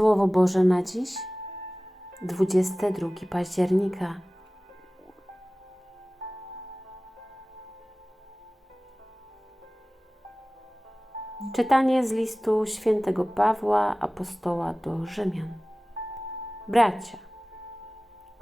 Słowo Boże na dziś, 22 października. Czytanie z listu świętego Pawła, apostoła do Rzymian. Bracia,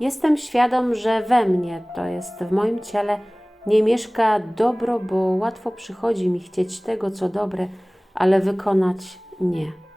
jestem świadom, że we mnie, to jest w moim ciele, nie mieszka dobro, bo łatwo przychodzi mi chcieć tego, co dobre, ale wykonać nie.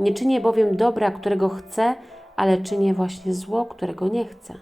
Nie czynię bowiem dobra, którego chcę, ale czynię właśnie zło, którego nie chcę.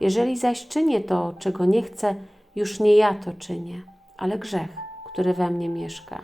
Jeżeli zaś czynię to, czego nie chcę, już nie ja to czynię, ale grzech, który we mnie mieszka.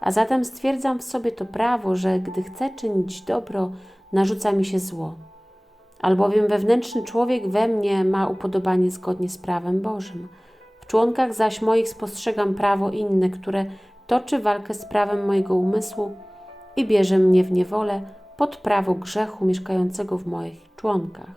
A zatem stwierdzam w sobie to prawo, że gdy chcę czynić dobro, narzuca mi się zło. Albowiem wewnętrzny człowiek we mnie ma upodobanie zgodnie z prawem Bożym. W członkach zaś moich spostrzegam prawo inne, które toczy walkę z prawem mojego umysłu i bierze mnie w niewolę pod prawo grzechu mieszkającego w moich członkach.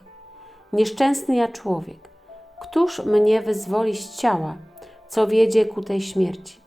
Nieszczęsny ja człowiek, któż mnie wyzwoli z ciała, co wiedzie ku tej śmierci?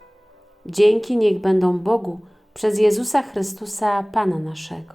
Dzięki niech będą Bogu przez Jezusa Chrystusa, Pana naszego.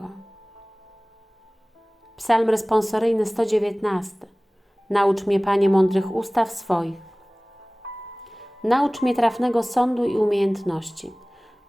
Psalm responsoryjny 119. Naucz mnie, Panie, mądrych ustaw swoich. Naucz mnie trafnego sądu i umiejętności,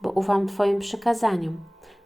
bo ufam Twoim przykazaniom.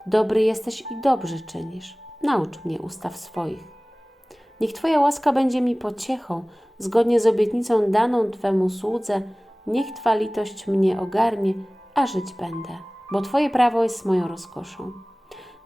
Dobry jesteś i dobrze czynisz. Naucz mnie ustaw swoich. Niech Twoja łaska będzie mi pociechą, zgodnie z obietnicą daną Twemu słudze. Niech Twa litość mnie ogarnie, a żyć będę, bo Twoje prawo jest moją rozkoszą.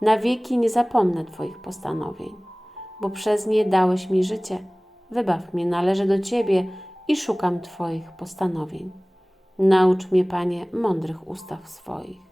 Na wieki nie zapomnę Twoich postanowień, bo przez nie dałeś mi życie. Wybaw mnie, należę do Ciebie i szukam Twoich postanowień. Naucz mnie, Panie, mądrych ustaw swoich.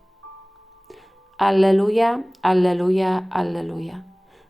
Alleluja, alleluja, alleluja.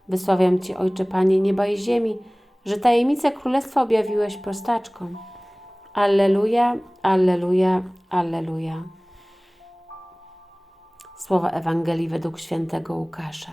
Wysławiam Cię, Ojcze Panie, nieba i ziemi, że tajemnice Królestwa objawiłeś prostaczkom. Alleluja, alleluja, alleluja. Słowa Ewangelii według świętego Łukasza.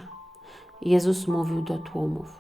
Jezus mówił do tłumów.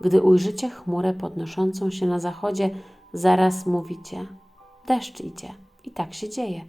Gdy ujrzycie chmurę podnoszącą się na zachodzie, zaraz mówicie: deszcz idzie. I tak się dzieje.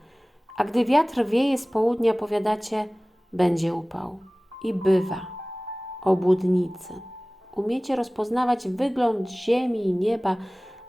A gdy wiatr wieje z południa, powiadacie: będzie upał. I bywa. Obłudnicy. Umiecie rozpoznawać wygląd ziemi i nieba,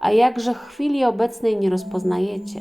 a jakże chwili obecnej nie rozpoznajecie.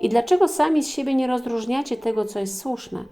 I dlaczego sami z siebie nie rozróżniacie tego, co jest słuszne?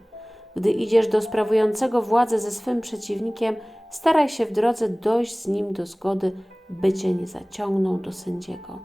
Gdy idziesz do sprawującego władzę ze swym przeciwnikiem, staraj się w drodze dojść z nim do zgody, by cię nie zaciągnął do sędziego.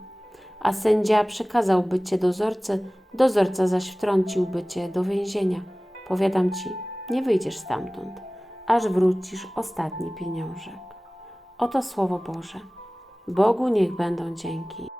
A sędzia przekazałby cię dozorcy, dozorca zaś wtrąciłby cię do więzienia. Powiadam ci, nie wyjdziesz stamtąd, aż wrócisz ostatni pieniążek. Oto słowo Boże. Bogu niech będą dzięki.